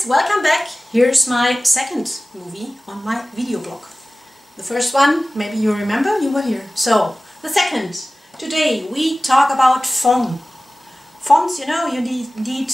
guys, welcome back. Here's my second movie on my video blog. The first one, maybe you remember, you were here. So, the second. Today we talk about font. Fonts, you know, you need, need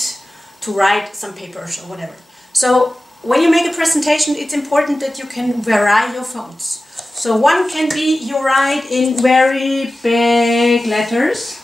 to write some papers or whatever. So, when you make a presentation, it's important that you can vary your fonts. So one can be you write in very big letters.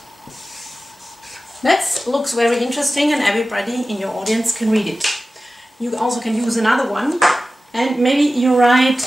That looks very interesting and everybody in your audience can read it. You also can use another one and maybe you write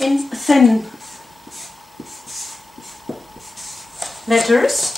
in thin letters.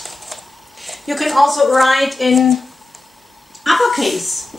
You can also write in uppercase,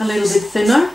a little bit thinner.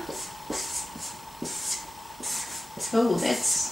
Oh, that's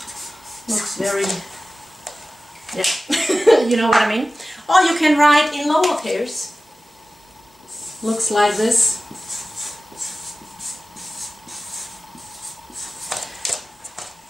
looks very, yeah, you know what I mean. Or you can write in lowercase. Looks like this.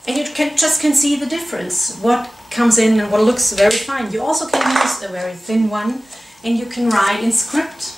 And you can just can see the difference, what comes in and what looks very fine. You also can use a very thin one and you can write in script.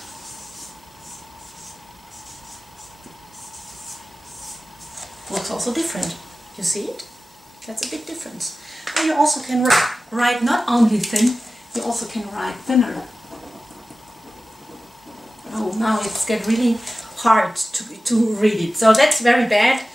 Looks also different. You see it? That's a big difference. And you also can write not only thin, you also can write thinner. Oh, now it's get really hard to, to read it. So that's very bad.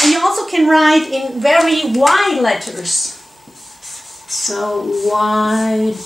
And you also can write in very wide letters. So wide.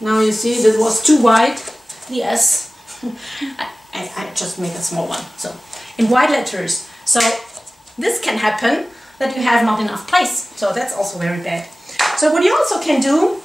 Now you see that was too wide, the S. I, I just make a small one. So in wide letters. So this can happen that you have not enough place. So that's also very bad. So what you also can do,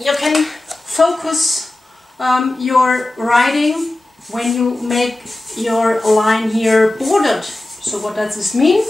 you can focus um, your writing when you make your line here bordered. So what does this mean?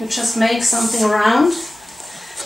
You just make something around,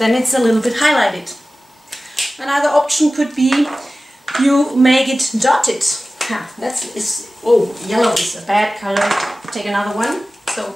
then it's a little bit highlighted. Another option could be you make it dotted. That's is oh yellow is a bad color. Take another one. So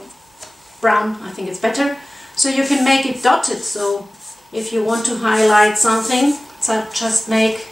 brown, I think it's better. So you can make it dotted. So if you want to highlight something, so just make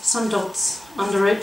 some dots under it.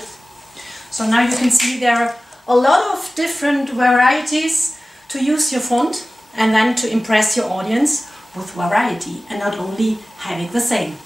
So now you can see there are a lot of different varieties to use your font and then to impress your audience with variety and not only having the same.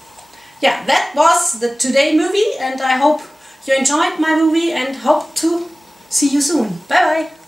Yeah, that was the today movie and I hope you enjoyed my movie and hope to see you soon. Bye bye!